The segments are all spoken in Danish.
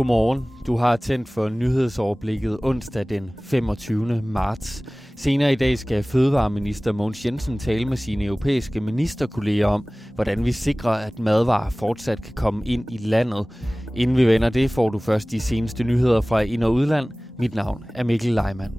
Godmorgen. Du har tændt for nyhedsoverblikket onsdag den 25. marts. Senere i dag skal Fødevareminister Mogens Jensen tale med sine europæiske ministerkolleger om, hvordan vi sikrer, at madvarer fortsat kan komme ind i landet. Inden vi vender det, får du først de seneste nyheder fra ind- og udland. Mit navn er Mikkel Leimann.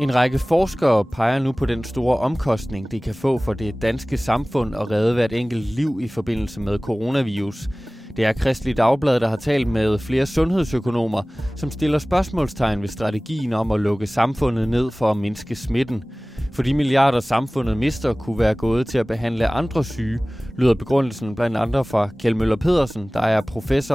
En række forskere peger nu på den store omkostning, det kan få for det danske samfund at redde hvert enkelt liv i forbindelse med coronavirus. Det er Kristelig Dagblad, der har talt med flere sundhedsøkonomer, som stiller spørgsmålstegn ved strategien om at lukke samfundet ned for at mindske smitten. For de milliarder samfundet mister kunne være gået til at behandle andre syge, lyder begrundelsen blandt andre fra Kjell Møller Pedersen, der er professor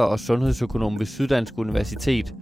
og sundhedsøkonom ved Syddansk Universitet.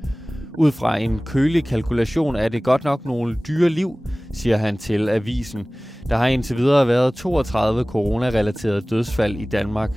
Ud fra en kølig kalkulation er det godt nok nogle dyre liv, siger han til avisen. Der har indtil videre været 32 coronarelaterede dødsfald i Danmark.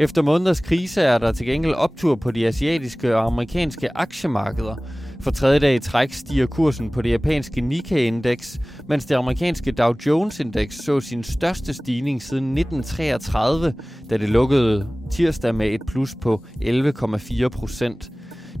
Efter måneders krise er der til gengæld optur på de asiatiske og amerikanske aktiemarkeder. For tredje dag i træk stiger kursen på det japanske Nikkei-indeks, mens det amerikanske Dow Jones-indeks så sin største stigning siden 1933, da det lukkede tirsdag med et plus på 11,4 procent.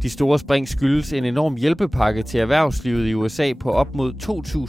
De store spring skyldes en enorm hjælpepakke til erhvervslivet i USA på op mod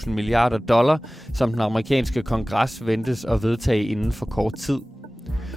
2.000 milliarder dollar, som den amerikanske kongres ventes at vedtage inden for kort tid.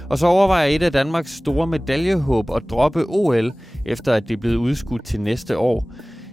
Og så overvejer et af Danmarks store medaljehåb at droppe OL, efter at det er blevet udskudt til næste år.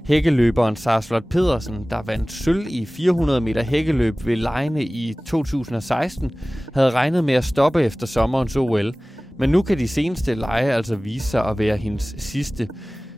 Hækkeløberen Sara Slot Pedersen, der vandt sølv i 400 meter hækkeløb ved Lejne i 2016, havde regnet med at stoppe efter sommerens OL. Men nu kan de seneste lege altså vise sig at være hendes sidste.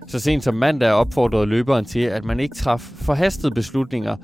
Så sent som mandag opfordrede løberen til, at man ikke traf forhastede beslutninger,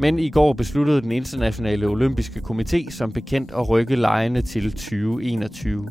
men i går besluttede den internationale olympiske komité som bekendt at rykke lejene til 2021.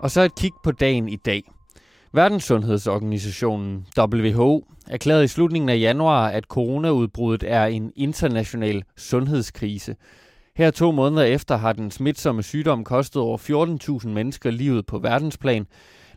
Og så et kig på dagen i dag. Verdenssundhedsorganisationen WHO erklærede i slutningen af januar, at coronaudbruddet er en international sundhedskrise. Her to måneder efter har den smitsomme sygdom kostet over 14.000 mennesker livet på verdensplan,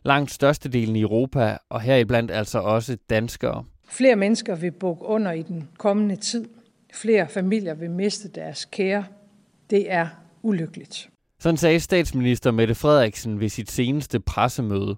langt størstedelen i Europa, og heriblandt altså også danskere. Flere mennesker vil bukke under i den kommende tid. Flere familier vil miste deres kære. Det er ulykkeligt. Sådan sagde statsminister Mette Frederiksen ved sit seneste pressemøde.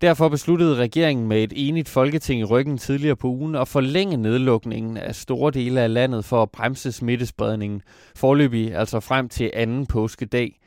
Derfor besluttede regeringen med et enigt folketing i ryggen tidligere på ugen at forlænge nedlukningen af store dele af landet for at bremse smittespredningen, forløbig altså frem til anden påskedag.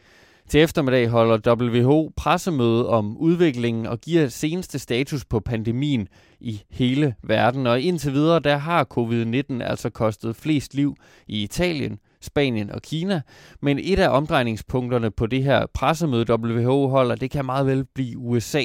Til eftermiddag holder WHO pressemøde om udviklingen og giver seneste status på pandemien i hele verden. Og indtil videre, der har covid-19 altså kostet flest liv i Italien, Spanien og Kina. Men et af omdrejningspunkterne på det her pressemøde, WHO holder, det kan meget vel blive USA,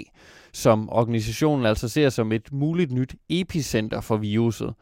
som organisationen altså ser som et muligt nyt epicenter for viruset.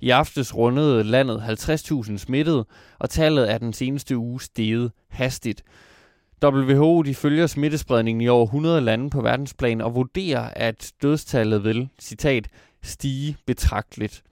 I aftes rundede landet 50.000 smittede, og tallet er den seneste uge steget hastigt. WHO de følger smittespredningen i over 100 lande på verdensplan og vurderer, at dødstallet vil, citat, stige betragteligt.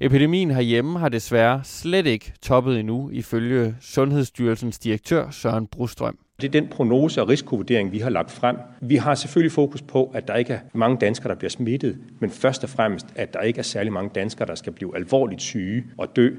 Epidemien herhjemme har desværre slet ikke toppet endnu, ifølge Sundhedsstyrelsens direktør Søren Brustrøm. Det er den prognose og risikovurdering, vi har lagt frem. Vi har selvfølgelig fokus på, at der ikke er mange danskere, der bliver smittet, men først og fremmest, at der ikke er særlig mange danskere, der skal blive alvorligt syge og dø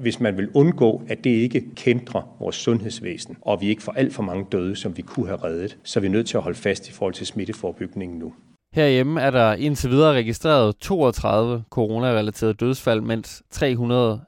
hvis man vil undgå, at det ikke kendrer vores sundhedsvæsen, og vi ikke får alt for mange døde, som vi kunne have reddet, så er vi nødt til at holde fast i forhold til smitteforbygningen nu. Herhjemme er der indtil videre registreret 32 coronarelaterede dødsfald, mens 301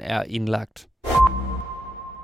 er indlagt.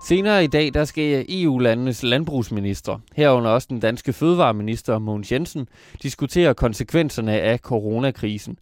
Senere i dag der skal EU-landenes landbrugsminister, herunder også den danske fødevareminister Mogens Jensen, diskutere konsekvenserne af coronakrisen.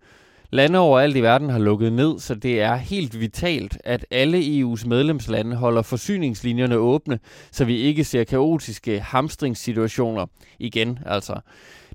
Lande overalt i verden har lukket ned, så det er helt vitalt, at alle EU's medlemslande holder forsyningslinjerne åbne, så vi ikke ser kaotiske hamstringssituationer igen. Altså.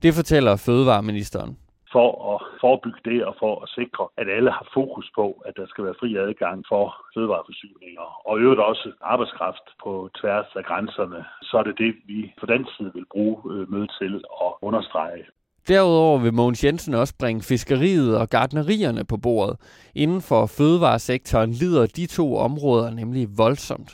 Det fortæller fødevareministeren for at forebygge det og for at sikre, at alle har fokus på, at der skal være fri adgang for fødevareforsyninger og øvrigt også arbejdskraft på tværs af grænserne, så er det det, vi på den side vil bruge øh, mødet til at understrege. Derudover vil Mogens Jensen også bringe fiskeriet og gardnerierne på bordet. Inden for fødevaresektoren lider de to områder nemlig voldsomt.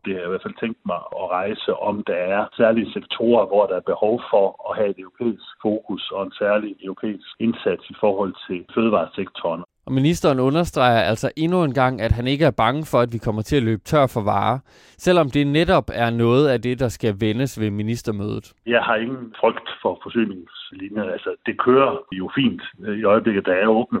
Det har jeg i hvert fald tænkt mig at rejse, om der er særlige sektorer, hvor der er behov for at have et europæisk fokus og en særlig europæisk indsats i forhold til fødevaresektoren. Og ministeren understreger altså endnu en gang, at han ikke er bange for, at vi kommer til at løbe tør for varer, selvom det netop er noget af det, der skal vendes ved ministermødet. Jeg har ingen frygt for forsyningslinjer. Altså, det kører jo fint i øjeblikket, der er åbne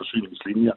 forsyningslinjer.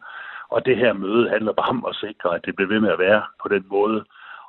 Og det her møde handler bare om at sikre, at det bliver ved med at være på den måde.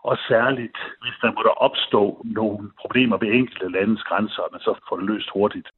Og særligt, hvis der måtte opstå nogle problemer ved enkelte landes grænser, man så får det løst hurtigt.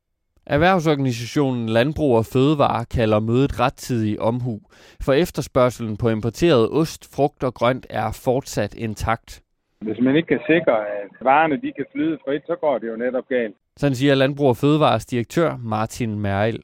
Erhvervsorganisationen Landbrug og Fødevare kalder mødet rettidig omhu, for efterspørgselen på importeret ost, frugt og grønt er fortsat intakt. Hvis man ikke kan sikre, at varerne de kan flyde frit, så går det jo netop galt. Sådan siger Landbrug og Fødevares direktør Martin Meril.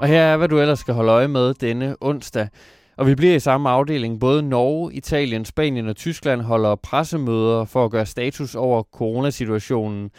Og her er, hvad du ellers skal holde øje med denne onsdag. Og vi bliver i samme afdeling. Både Norge, Italien, Spanien og Tyskland holder pressemøder for at gøre status over coronasituationen.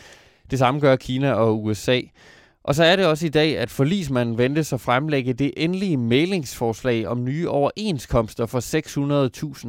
Det samme gør Kina og USA. Og så er det også i dag, at forlismanden ventes at fremlægge det endelige mailingsforslag om nye overenskomster for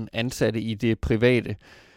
600.000 ansatte i det private.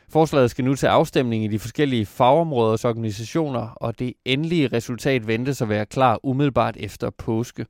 Forslaget skal nu til afstemning i de forskellige fagområders organisationer, og det endelige resultat ventes at være klar umiddelbart efter påske.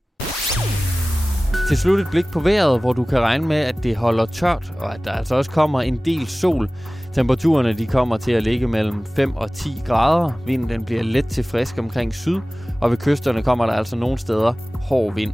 Til slut et blik på vejret, hvor du kan regne med, at det holder tørt, og at der altså også kommer en del sol. Temperaturerne de kommer til at ligge mellem 5 og 10 grader. Vinden den bliver let til frisk omkring syd, og ved kysterne kommer der altså nogle steder hård vind.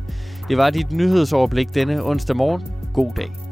Det var dit nyhedsoverblik denne onsdag morgen. God dag.